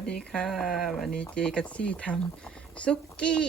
สวัสดีค่ะ วันนี้เจกับซี่ทำซุกี้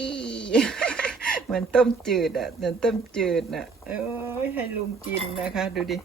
เหมือนต้มจืดอะเหมือนต้มจืดอะโอ้ยให้ลุงกินนะคะ ดูดิ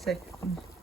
ใส่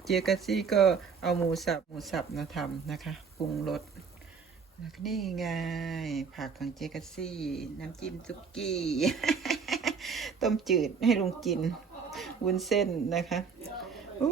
เจกับซี่ก็เอาหมูสับหมูสับมาทำนะคะปรุงรสนี่ไงผักของเจกับซี่น้ำจิ้มซุกี้ ต้มจืดให้ลุงกินวุ้นเส้นนะคะโอ้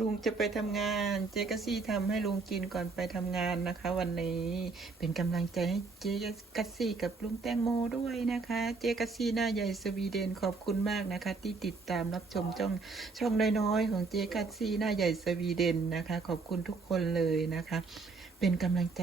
ลุงจะไปทำงาน เจ๊กซี่ทำให้ลุงกินก่อนไปทำงานนะคะ วันนี้เป็นกำลังใจให้เจ๊กซี่กับลุงแตงโมด้วยนะคะ เจ๊กซี่หน้าใหญ่สวีเดนขอบคุณมากนะคะ ที่ติดตามรับชมช่องช่องน้อยๆของเจ๊กซี่หน้าใหญ่สวีเดนนะคะ ขอบคุณทุกคนเลยนะคะ เป็นกำลังใจ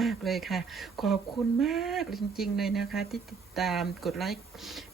มากเลยค่ะ ขอบคุณมากจริง ๆ เลยนะคะ ที่ติดตามกดไลค์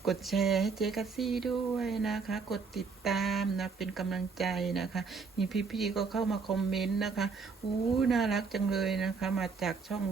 กดแชร์ให้เจกัสซี่ด้วยนะคะ กดติดตามนะเป็นกำลังใจนะคะมีพี่ๆก็เข้ามาคอมเมนต์นะคะอู้น่ารักจังเลยนะคะ มาจากช่อง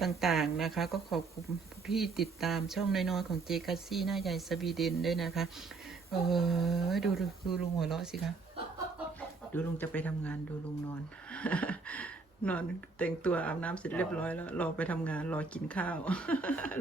ต่างๆนะคะ ก็ขอบคุณพี่ติดตามช่องน้อยๆของเจกัสซี่หน้าใหญ่สวีเดนด้วยนะคะ เออดูดูดูลุงหัวเราะสิคะดูลุงจะไปทำงานดูลุงนอน นอนแต่งตัวอาบน้ำเสร็จเรียบร้อยแล้ว รอไปทำงานรอกินข้าว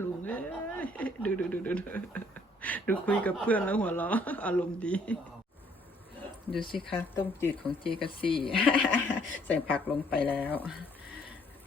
ลุงเอ้ยดูดูดูดูดูดูคุยกับเพื่อนแล้วหัวเราะอารมณ์ดี ดูสิคะต้มจืดของเจกัสซี่ ใส่ผักลงไปแล้ว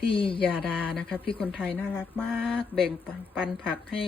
พี่ยาดานะคะ พี่คนไทยน่ารักมาก แบ่งปันผักให้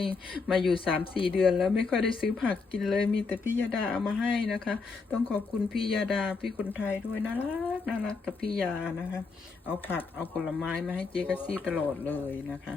มาอยู่สามสี่เดือน แล้วไม่ค่อยได้ซื้อผักกินเลย มีแต่พี่ยาดาเอามาให้นะคะ ต้องขอบคุณพี่ยาดาพี่คนไทยด้วยน่ารักน่ารักกับพี่ยานะคะ เอาผักเอาผลไม้มาให้เจ๊กซี่ตลอดเลยนะคะ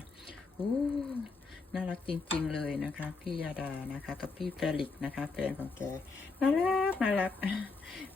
อู้ น่ารักจริง ๆ เลยนะคะ พี่ยาดานะคะ กับพี่เฟลิกนะคะแฟนของแกน่ารักน่ารัก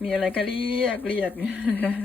มีอะไรก็เรียกเรียก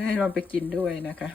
ให้เราไปกินด้วยนะคะ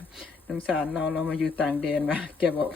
สงสารเราเรามาอยู่ต่างแดนมาแกบอก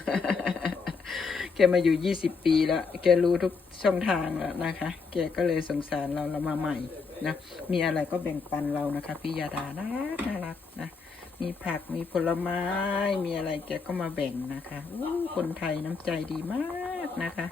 แกมาอยู่ยี่สิบปีแล้วแกรู้ทุกช่องทางแล้วนะคะ แกก็เลยสงสารเราเรามาใหม่นะมีอะไรก็แบ่งปันเรานะคะพี่ยาดาน่ารักน่ารักนะมีผักมีผลไม้ มีอะไรแกก็มาแบ่งนะคะอู้คนไทยน้ำใจดีมาก นะคะ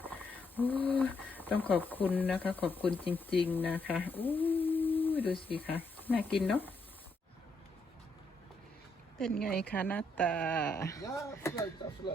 อู้ต้องขอบคุณนะคะ ขอบคุณจริง ๆนะคะอู้ดูสิคะน่ากินเนาะเป็นไงคะหน้าตา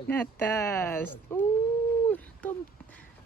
หน้าตาอู้ต้ม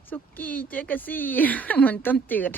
สุกี้เจกซี่เหมือนต้มจืด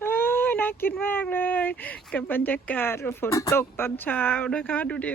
เอ้ยน่ากินมากเลย กับบรรยากาศฝนตกตอนเช้านะคะ ดูดิ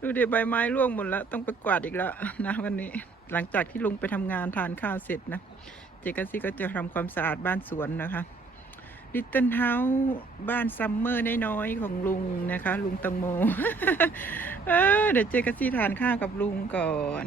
ดูดิใบไม้ร่วงหมดแล้ว ต้องไปกวาดอีกแล้วนะวันนี้ หลังจากที่ลุงไปทำงานทานข้าวเสร็จนะเจกะซี่ก็จะทำความสะอาดบ้านสวนนะคะลิตเติ้ลเฮาส์บ้านซัมเมอร์น้อยๆของลุงนะคะ ลุงตังโมเออเดี๋ยวเจกะซี่ทานข้าวกับลุงก่อน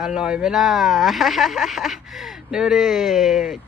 อร่อยไหมล่ะดูดิ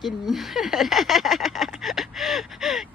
กิน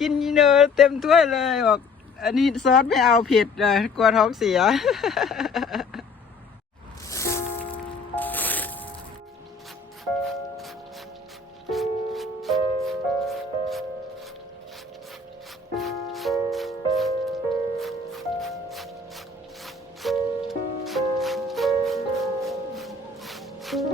กินเนอเต็มถ้วยเลยบอกอันนี้ซอสไม่เอาเผ็ดเลยกลัวท้องเสีย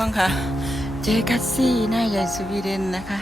บ้างคะเจกัสซี่หน้าใหญ่สวีเดนนะคะ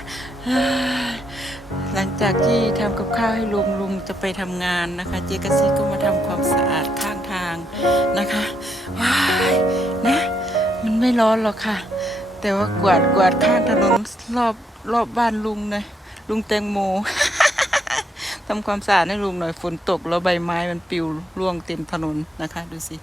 หลังจากที่ทำกับข้าวให้ลุงลุงจะไปทำงานนะคะ เจกัสซี่ก็มาทำความสะอาดข้างทางนะคะว้ายนะ มันไม่ร้อนหรอกค่ะ แต่ว่ากวาดกวาดข้างถนนรอบรอบบ้านลุงนะลุงแตงโมทำความสะอาดให้ลุงหน่อยฝนตกแล้วใบไม้มันปลิวร่วงเต็มถนนนะคะ ดูสิ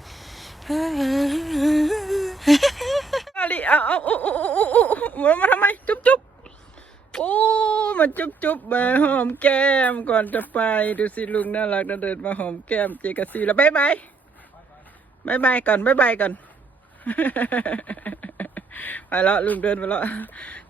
อาลิเอาเอาเอาเอาเอาเอามาทำไม จุ๊บจุ๊บโอ้มันจุ๊บจุ๊บมาหอมแก้มก่อนจะไป ดูสิลุงน่ารักนะเดินมาหอมแก้มเจกบซีแล้วบายบายบายบายก่อนบายบายก่อนไปแล้วลุงเดินไปแล้ว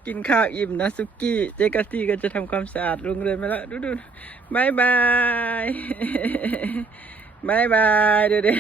กินข้าวอิ่มนะสุกี้เจกบซีก็จะทำความสะอาดลุงเดินไปแล้วดูดูบายบายบายบายเดูดิด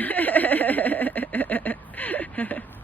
อก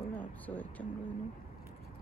กุหลาบสวยจังเลยเนาะ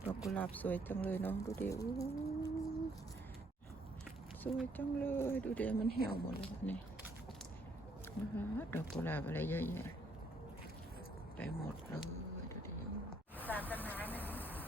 ดอกกุหลาบสวยจังเลยเนาะดูเดิอู้สวยจังเลยดูเดี๋ยวมันเหี่ยวหมดแล้วนี่นะคะดอกกุหลาบอะไรเยอะแยะไปหมดเลยดูเดิ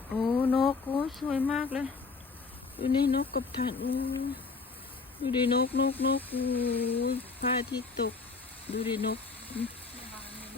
โอ้นกโอ้สวยมากเลยดูนี่นกกับถ่านโอ้ดูดินกนกนกโอ้พระอาทิตย์ตกดูดินก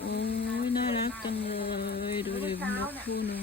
โอ้ยน่ารักจังเลยดูดินกคู่หนึ่ง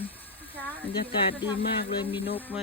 บรรยากาศดีมากเลยมีนกมา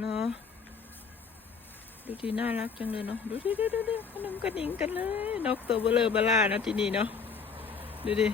เนาะดูที่น่ารักจังเลยเนาะดูดิดูดูดูขนมกระดิ่งกันเลย นกตัวเบลอเบล่านะที่นี่เนาะดูดิ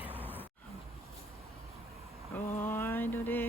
โอ้ยดูดิ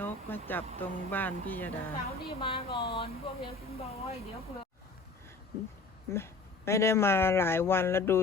นกมาจับตรงบ้านพี่ยดาเสาร์นี่มาก่อนพวกเฮลซิงบอยเดี๋ยวเผื่อไม่ไม่ได้มาหลายวันแล้วดู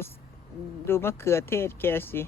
ดูมะเขือเทศแกสิ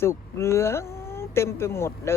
สุกเหลืองเต็มไปหมดเล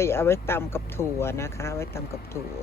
ย เอาไว้ตำกับถั่วนะคะ ไว้ตำกับถั่ว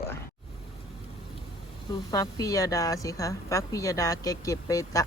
ดูฟักพิยาดาสิคะฟักพิยาดาแกเก็บไปตะ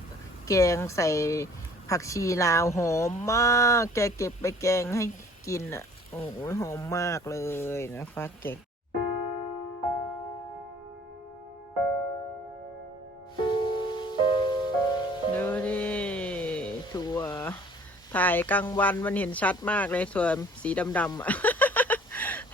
แกงใส่ผักชีลาวหอมมาก แกเก็บไปแกงให้กินอะ โอ้ยหอมมากเลยนะฟักแก ถ่ายกลางวันมันเห็นชัดมากเลยส่วนสีดำๆอะ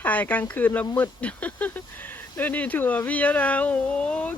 ถ่ายกลางคืนแล้วมืดดูดิถั่วพี่ยะโอ้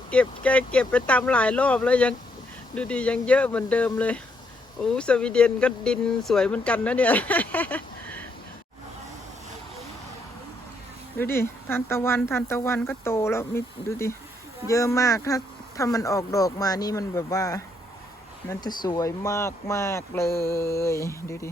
เก็บแกเก็บไปตามหลายรอบแล้วยังดูดิยังเยอะเหมือนเดิมเลยโอ้สวีเดนก็ดินสวยเหมือนกันนะเนี่ย ดูดิทานตะวันทานตะวันก็โตแล้วมีดูดิเยอะมากถ้าถ้ามันออกดอกมานี่มันแบบว่า มันจะสวยมากมากเลย ดูดิ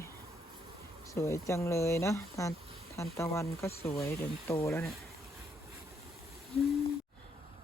สวยจังเลยนะทานทานตะวันก็สวยเดี๋ยวมันโตแล้วเนี่ย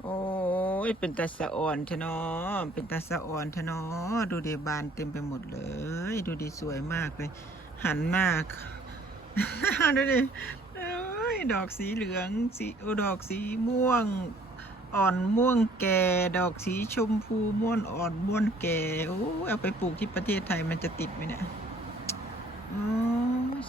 โอ้ย เป็นตาสะอ่อนเทนอเป็นตาสะอ่อนเทนอดูดิบานเต็มไปหมดเลย ดูดิสวยมากเลย หันหน้าดูดิดอกสีเหลือง สีโอดอกสีม่วง อ่อนม่วงแก่ดอกสีชมพูม่วนอ่อนม่วนแก่โอ้เอาไปปลูกที่ประเทศไทยมันจะติดไหมเนี่ยโอ้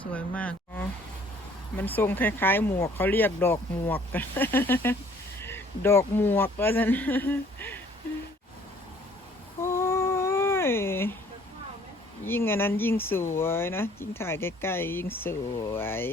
สวยมากมันทรงคล้ายๆ หมวกเขาเรียกดอกหมวก ดอกหมวกว่าสันโอ้ยยิ่งอันนั้นยิ่งสวยนะยิ่งถ่ายใกล้ๆยิ่งสวย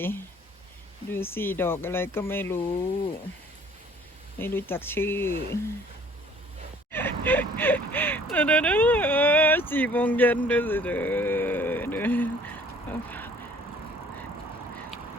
ดูสิดอกอะไรก็ไม่รู้ ไม่รู้จักชื่อเด้อเด้อสี่โมงเย็นเด้อเด้อเด้อ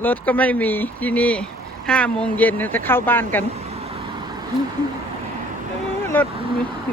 รถก็ไม่มีที่นี่ห้าโมงเย็นจะเข้าบ้านกันรถ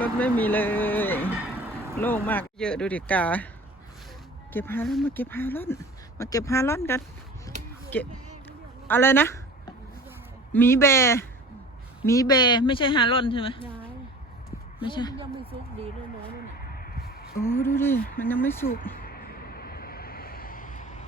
รถไม่มีเลย โล่งมากเยอะดูดิกา เก็บฮาลอนมาเก็บฮาลอนมาเก็บฮาลอนกัน เก็บอะไรนะหมีแบร์ มีแบร์ไม่ใช่ฮาลอนใช่ไหมยายไม่ใช่ ยังไม่ซุกดีเลยหนูนี่โอ้ดูดิ มันยังไม่สุก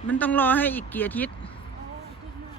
มันต้องรอให้อีกกี่อาทิตย์อ๋ออาทิตย์หน้า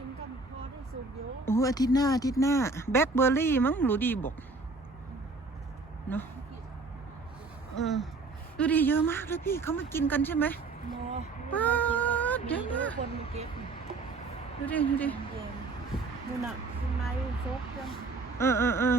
กินกันพอได้สุกเยอะโอ้อาทิตย์หน้าอาทิตย์หน้า แบล็คเบอร์รี่มั้งรู้ดีบอกเนาะเออดูดิเยอะมากเลยพี่เขามากินกันใช่ไหม มอป๊าดเยอะมากคนมาเก็บดูดิดูดิเย็น ดูหนักข้างในซกจังเออเออเออ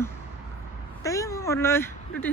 เต็มหมดเลย ดูดิ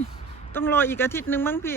ต้องรออีกอาทิตย์หนึ่งมั้งพี่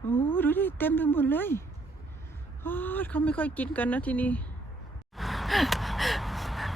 โอ้ดูดิ เต็มไปหมดเลยโอ้ยเขาไม่ค่อยกินกันนะที่นี่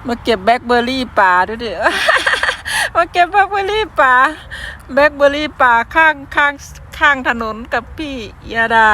มาเก็บแบล็คเบอร์รี่ป่าดูดิ มาเก็บแบล็คเบอร์รี่ป่า แบล็คเบอร์รี่ป่าข้างข้างข้างถนนกับพี่ยาดา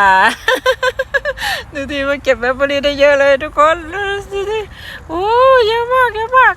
ดูดิมาเก็บแบล็คเบอร์รี่ได้เยอะเลยทุกคน ดูดิ โอ้ยเยอะมากเยอะมาก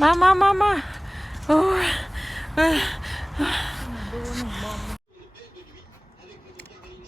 มามามามาโอ้ย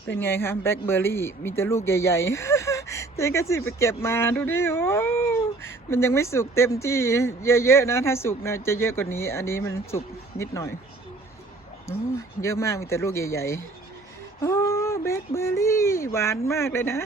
เป็นไงคะแบล็คเบอร์รี่มีแต่ลูกใหญ่ๆเจ๊ก็สิไปเก็บมาดูดิโอ้มันยังไม่สุกเต็มที่เยอะๆนะ ถ้าสุกนะจะเยอะกว่านี้ อันนี้มันสุกนิดหน่อยโอ้เยอะมากมีแต่ลูกใหญ่ๆโอ้แบล็คเบอร์รี่หวานมากเลยนะ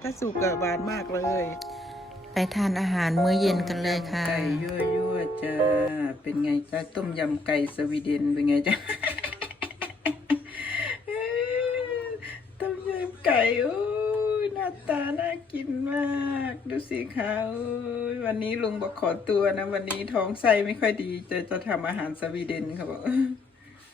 ถ้าสุกอะหวานมากเลย ทานอาหารมื้อเย็นกันเลยค่ะ ไก่ยั่วยั่วจ้า เป็นไงจ้าต้มยำไก่สวีเดนเป็นไงจ้าต้มยำไก่โอ้ยหน้าตาน่ากินมาก ดูสิคะวันนี้ลุงบอกขอตัวนะ วันนี้ท้องไส้ไม่ค่อยดี จะจะทำอาหารสวีเดนเขาบอก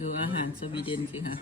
ดูอาหารสวีเดนสิคะ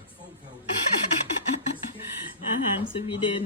อาหารสวีเดน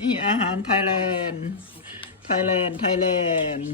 นี่อาหารไทยแลนด์ไทยแลนด์ ไทยแลนด์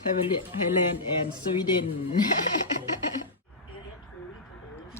ไทยแลนด์ ไทยแลนด์แอนด์สวีเดน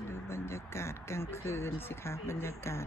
ดูบรรยากาศกลางคืนสิคะบรรยากาศ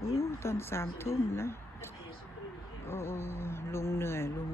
อู้ตอนสามทุ่มนะ โอ้ลุงเหนื่อยลุง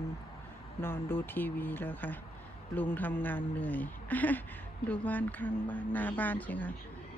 นอนดูทีวีแล้วค่ะ ลุงทำงานเหนื่อย ดูบ้านข้างบ้านหน้าบ้านสิคะ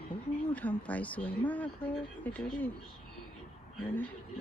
โอ้ทำไฟสวยมากเลยไปดูดิ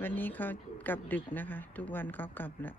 วันนี้เขากลับดึกนะคะ ทุกวันเขากลับละ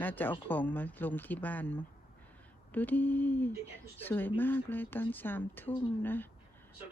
น่าจะเอาของมาลงที่บ้านมั้งดูดิ สวยมากเลยตอนสามทุ่มนะ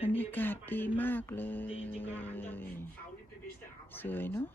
บรรยากาศดีมากเลย สวยเนาะ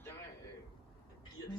อื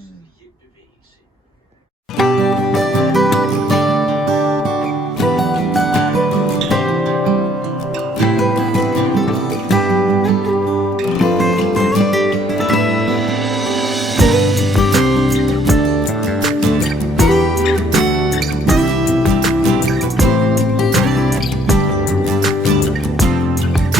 ม